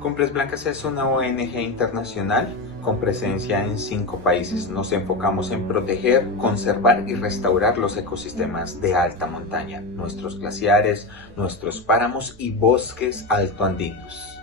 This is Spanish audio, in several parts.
Cumbres Blancas es una ONG internacional con presencia en cinco países. Nos enfocamos en proteger, conservar y restaurar los ecosistemas de alta montaña, nuestros glaciares, nuestros páramos y bosques altoandinos.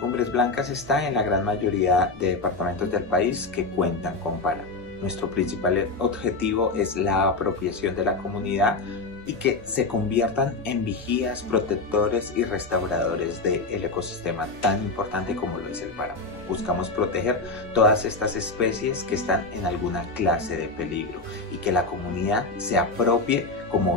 Cumbres Blancas está en la gran mayoría de departamentos del país que cuentan con páramo. Nuestro principal objetivo es la apropiación de la comunidad y que se conviertan en vigías, protectores y restauradores del ecosistema tan importante como lo es el páramo. Buscamos proteger todas estas especies que están en alguna clase de peligro y que la comunidad se apropie como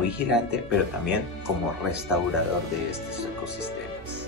vigilante, pero también como restaurador de estos ecosistemas.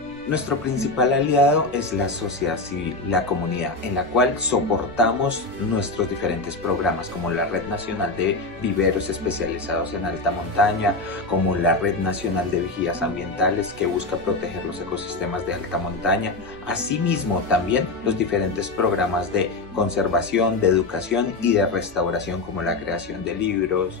Nuestro principal aliado es la sociedad civil, la comunidad, en la cual soportamos nuestros diferentes programas, como la Red Nacional de Viveros Especializados en Alta Montaña, como la Red Nacional de Vigías Ambientales, que busca proteger los ecosistemas de alta montaña. Asimismo, también los diferentes programas de conservación, de educación y de restauración, como la creación de libros,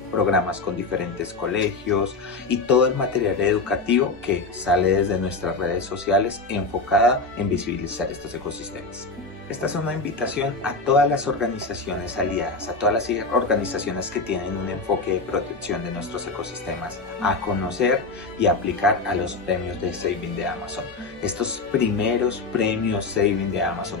programas con diferentes colegios y todo el material educativo que sale desde nuestras redes sociales enfocada en visibilizar estos ecosistemas. Esta es una invitación a todas las organizaciones aliadas, a todas las organizaciones que tienen un enfoque de protección de nuestros ecosistemas, a conocer y aplicar a los premios de Saving de Amazon. Estos primeros premios Saving de Amazon,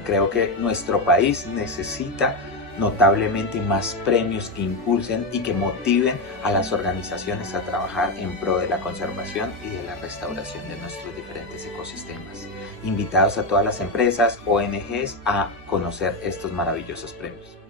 creo que nuestro país necesita notablemente más premios que impulsen y que motiven a las organizaciones a trabajar en pro de la conservación y de la restauración de nuestros diferentes ecosistemas. Invitados a todas las empresas, ONGs a conocer estos maravillosos premios.